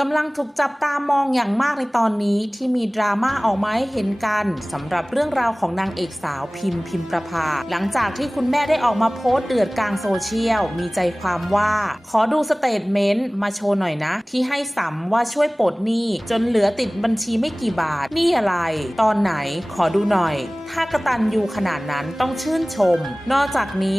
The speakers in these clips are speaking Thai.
กำลังถูกจับตามองอย่างมากในตอนนี้ที่มีดราม่าออกมาให้เห็นกันสำหรับเรื่องราวของนางเอกสาวพิมพ์พิมประภา หลังจากที่คุณแม่ได้ออกมาโพสต์เดือดกลางโซเชียล มีใจความว่า ขอดูสเตทเมนต์มาโชว์หน่อยนะ ที่ให้สัมว่าช่วยปลดหนี้จนเหลือติดบัญชีไม่กี่บาทนี่อะไร ตอนไหนขอดูหน่อย ถ้ากระตันยูขนาดนั้นต้องชื่นชม นอกจากนี้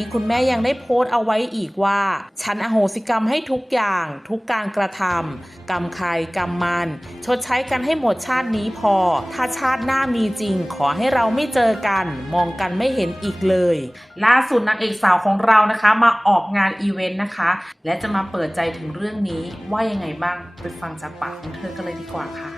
คุณแม่ยังได้โพสต์เอาไว้อีกว่า ฉันอโหสิกรรมให้ทุกอย่าง ทุกการกระทำกรรมใครกรรมมัน ชดใช้กันให้หมดชาตินี้พอ ถ้าชาติหน้ามีจริง ขอให้เราไม่เจอกัน มองกันไม่เห็นอีกเลย ล่าสุดนางเอกสาวของเรานะคะ มาออกงานอีเวนต์นะคะ และจะมาเปิดใจถึงเรื่องนี้ว่ายังไงบ้างไปฟังจากปากของเธอกันเลยดีกว่าค่ะ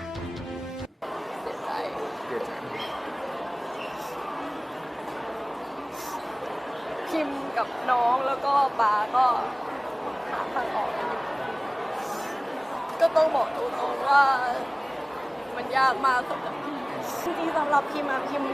พิมกับน้องแล้วก็ปาก็หาทางออกกันอยู่ ต้องบอกตรงๆว่ามันยากมากสำหรับพิมจริงๆสำหรับพิมอะพิม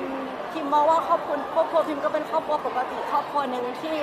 พิมมองว่าครอบครัวครอบครัวพิมก็เป็นครอบครัวปกติครอบครัวหนึ่งที่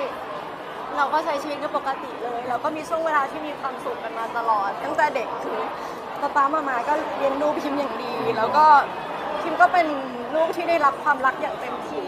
เราก็ใช้ชีวิตกันปกติเลยแล้วก็มีช่วงเวลาที่มีความสุขกันมาตลอด ตั้งแต่เด็กคือป๊าป๊ามามาก็เลี้ยงดูพิมอย่างดี แล้วก็พิมก็เป็นลูกที่ได้รับความรักอย่างเต็มที่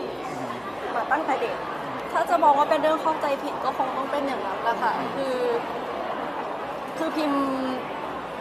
มาตั้งแต่เด็ก ถ้าจะมองว่าเป็นเรื่องเข้าใจผิดก็คงต้องเป็นอย่างนั้นแหละค่ะคือ คือพิม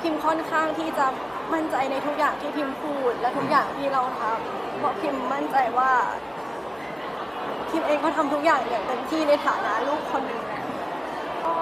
พิมค่อนข้างที่จะมั่นใจในทุกอย่างที่พิมพูด และทุกอย่างที่เราทำเพราะพิมมั่นใจว่าพิมเองก็ทำทุกอย่างอย่างเต็มที่ในฐานะลูกคนหนึ่งก็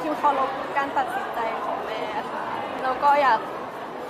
พิมเคารพการตัดสินใจของแม่ค่ะแล้วก็อยาก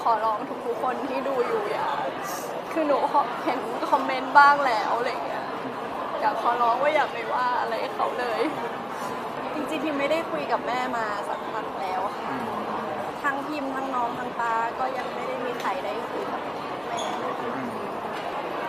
ขอร้องทุกๆคนที่ดูอยู่อย่าคือหนูเห็นคอมเมนต์บ้างแล้วอะไรอย่างเงี้ยอยากขอร้องว่าอย่าไปว่าอะไรเขาเลย จริงๆพิมไม่ได้คุยกับแม่มาสักพักแล้วค่ะ ทั้งพิมทั้งน้องทั้งปาก็ยังไม่ได้มีใครได้คุยกับแม่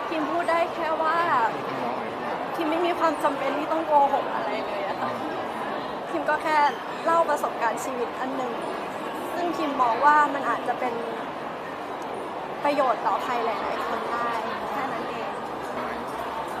พิมพูดได้แค่ว่าพิมไม่มีความจำเป็นที่ต้องโกหกอะไรเลยอะค่ะพิมก็แค่เล่าประสบการณ์ชีวิตอันหนึ่งซึ่งพิมมองว่ามันอาจจะเป็นประโยชน์ต่อใครหลาย ๆ คนได้แค่นั้นเอง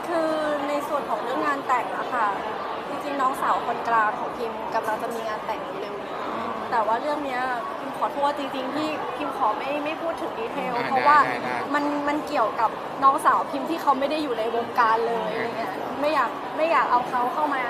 คือในส่วนของเรื่องงานแต่งอะค่ะจริงๆน้องสาวคนกลางของพิมกำลังจะมีงานแต่งเร็วนี้ แต่ว่าเรื่องเนี้ยพิมขอโทษจริงๆที่พิมขอไม่ไม่พูดถึงดีเทลได้เพราะว่าได้ได้มันมันเกี่ยวกับน้องสาวพิมพ์ที่เขาไม่ได้อยู่ในวงการเลยอะไรเงี้ยไม่อยากไม่อยากเอาเขาเข้ามา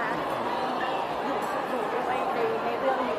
อยู่อยู่ด้วยในในเรื่องนี้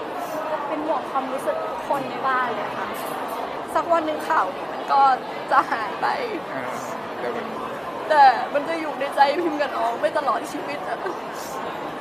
เป็นห่วงความรู้สึกทุกคนในบ้านเลยค่ะสักวันหนึ่งข่าวนี้มันก็จะหายไปเออแต่มันแต่มันจะอยู่ในใจพิมพ์กับน้องไม่ตลอดชีวิตอะ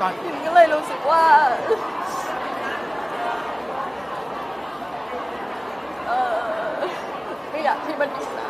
ตอนพิมก็เลยรู้สึกว่า ออไม่อยากให้มันอยู่นาน